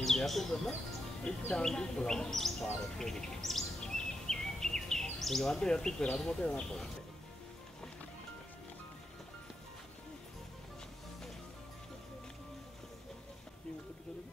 இந்த இச்சாண்டி குளம் பாறை நீங்கள் வந்து இடத்துக்கு பேர் அது மட்டும் எதனா போதும் நீங்க பத்தி சொல்லுங்க.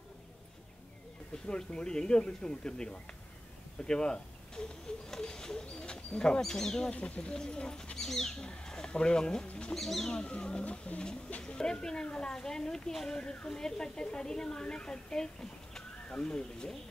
எத்தனை வருஷத்துக்கு முன்னாடி எங்கே இருந்துச்சுன்னு உங்களுக்கு தெரிஞ்சுக்கலாம் ஓகேவா அப்படி வாங்க நூற்றி அறுபதுக்கும் மேற்பட்ட கடினமான கட்டை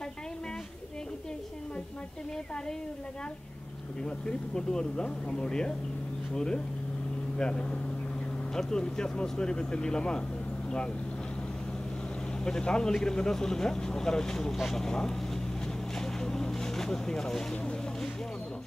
கட்டைமேக்ஸ் வெஜிடேஷன் மட்டுமே பரவி உள்ளதால் ஓகேங்களா திருப்பி கொண்டு வருது தான் நம்மளுடைய ஒரு வேலை. அடுத்து ஒரு வித்தியாசமான ஸ்டோரி பற்றி தெரிஞ்சுக்கலாமா? வாங்க. கொஞ்சம் கால் வலிக்கிற மாதிரி தான் சொல்லுங்கள் உட்கார வச்சு பார்க்கலாம். இன்ட்ரெஸ்டிங்கான வந்துடும்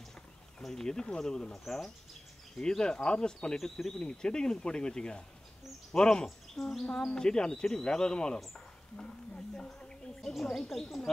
ஆனால் இது எதுக்கு உதவுதுனாக்கா இதை ஹார்வெஸ்ட் பண்ணிவிட்டு திருப்பி நீங்கள் செடிகளுக்கு போட்டிங்க வச்சுங்க. உரமும். செடி அந்த செடி வேகமாக வளரும்.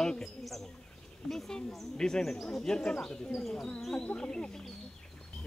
ஓகே டிசைனர் இயற்கை சட்ட டிசைன்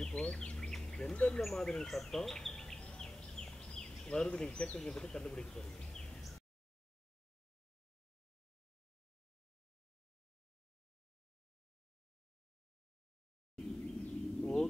இப்போ எந்தெந்த மாதிரி சத்தம் வருது நீங்கள் கேட்குறது கண்டுபிடிக்க போறீங்க?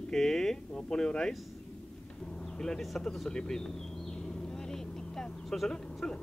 ஓகே ஓப்பன் யுவர் ஐஸ் இல்லாட்டி சத்தத்தை சொல்லி எப்படி இருக்கு? சொல்லு சொல்லு சொல்லு.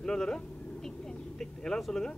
இன்னொரு தடவை? டிக் எல்லாரும் சொல்லுங்க.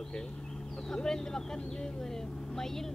ஓகே. அப்புறம் இந்த பக்கம் ஒரு மயில்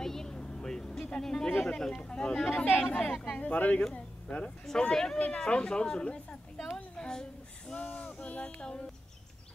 மயில். பறவைகள்? வேற? சவுண்ட்? சவுண்ட் சவுண்ட் சொல்லு.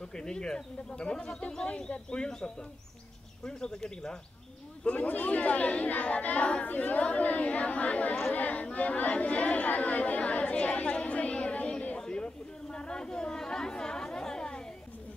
ஓகே நீங்க குயில் சத்தம். குயில் சத்தம் கேட்டீங்களா.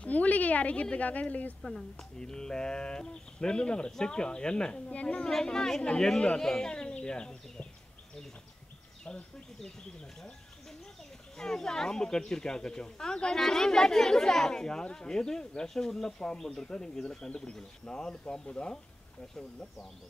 மூலிகை அரைக்கிறதுக்காக இதில் யூஸ் பண்ணாங்க. இல்ல. நெல்லுலாம் கிடையாது செக்கு எண்ணெய்? எள்ளு ஆட்டம் பாம்பு கடிச்சிருக்கா கச்சம்? எது? விஷம் உள்ள பாம்புன்றத நீங்க இதுல கண்டுபிடிக்கணும். நாலு பாம்பு தான் விஷம் உள்ள பாம்பு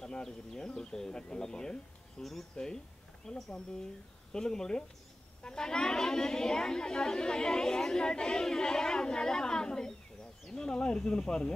கர்நாடகிரியன் கட்டிலியன் சுருட்டை நல்ல பாம்பு. சொல்லுங்க மறுபடியும். என்னென்னலாம் இருக்குதுன்னு பாருங்க.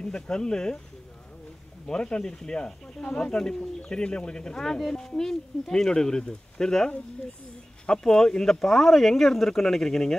இந்த கல்லு மொரட்டாண்டி இருக்கு இல்லையா? மொரட்டாண்டி தெரியலையா உங்களுக்கு எங்க இருக்கு? மீனோட ஒரு இது தெரியுதா? அப்போ இந்த பாறை எங்க இருந்திருக்குன்னு நினைக்கிறீங்க நீங்க?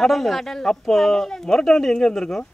கடல்ல. அப்போ மொரட்டாண்டி எங்க இருந்திருக்கும்?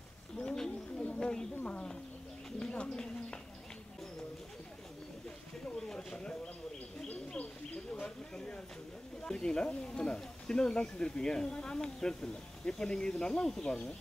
இருக்கீங்களா என்ன? சின்னது தான் செஞ்சிருப்பீங்க பெருசு இல்லை. இப்போ நீங்கள் இது நல்லா ஊற்று பாருங்க.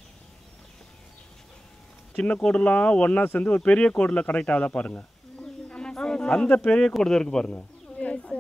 சின்ன கோடுலாம் ஒன்றா சேர்ந்து ஒரு பெரிய கோடில் கனெக்ட் ஆகுதா பாருங்க. அந்த பெரிய கோடு தான் இருக்கு பாருங்க.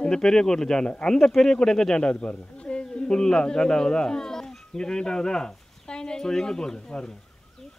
இந்த பெரிய ஜாயின் ஆகுது. அந்த பெரிய கோடு எங்கே ஜாயின் ஆகுது பாருங்க. ஃபுல்லாக ஜாயின் ஆகுதா? இங்கே கனெக்ட் ஆகுதா? ஸோ எங்கே போகுது? பாருங்க.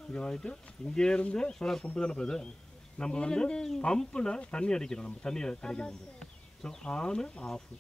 இங்கே வாங்கிட்டு இங்கே இருந்து சோலார் பம்பு தானே போகுது? நம்ம வந்து பம்பில் தண்ணி அடிக்கிறோம். நம்ம தண்ணி கிடைக்கிறது. ஸோ ஆனு ஆஃப்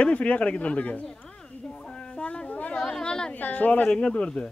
எது ஃப்ரீயாக கிடைக்குது நம்மளுக்கு? சோலார் எங்கேருந்து வருது?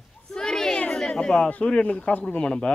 அப்பா சூரியனுக்கு காசு கொடுக்கணுமா நம்ம?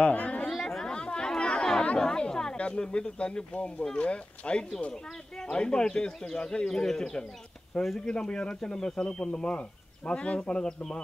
இரநூறு மீட்டர் தண்ணி போகும்போது ஹைட் வரும். ஹைட் டேஸ்ட்டுக்காக இது இவங்க வச்சிருக்காங்க. ஸோ இதுக்கு நம்ம யாராச்சும் நம்ம செலவு பண்ணணுமா? மாசம் மாசம் பணம் கட்டணுமா?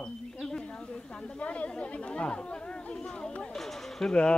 ஆ. சரிதா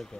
ஓகே.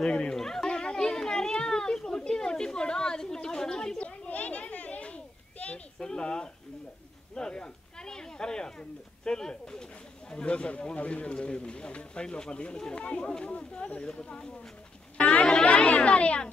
ஏகிரி. செல்லா கரையா செல்லு. சைடில் உட்காந்தீங்கன்னா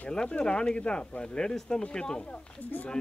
எல்லாத்துக்கும் ராணிக்கு தான். இப்போ லேடிஸ் தான் முக்கியத்துவம்.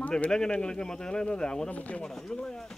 இந்த விலங்கினங்களுக்கு மற்றதெல்லாம் என்னது? அவங்க தான் முக்கியமான இவங்களாம்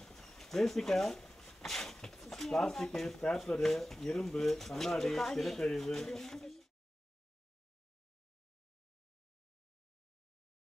பேசிக்காக பிளாஸ்டிக்கு பேப்பரு இரும்பு கண்ணாடி திரக்கழிவு